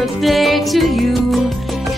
birthday to you.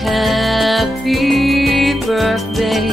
Happy birthday.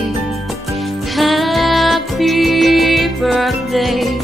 Happy birthday.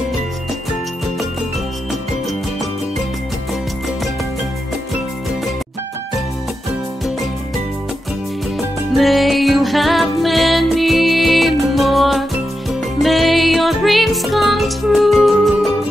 May you have many more. May your dreams come true.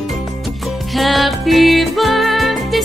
Happy birthday,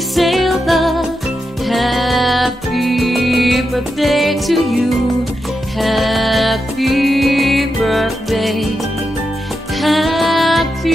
Birthday, Selva. Happy birthday to you. Happy birthday. Happy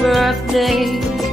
birthday.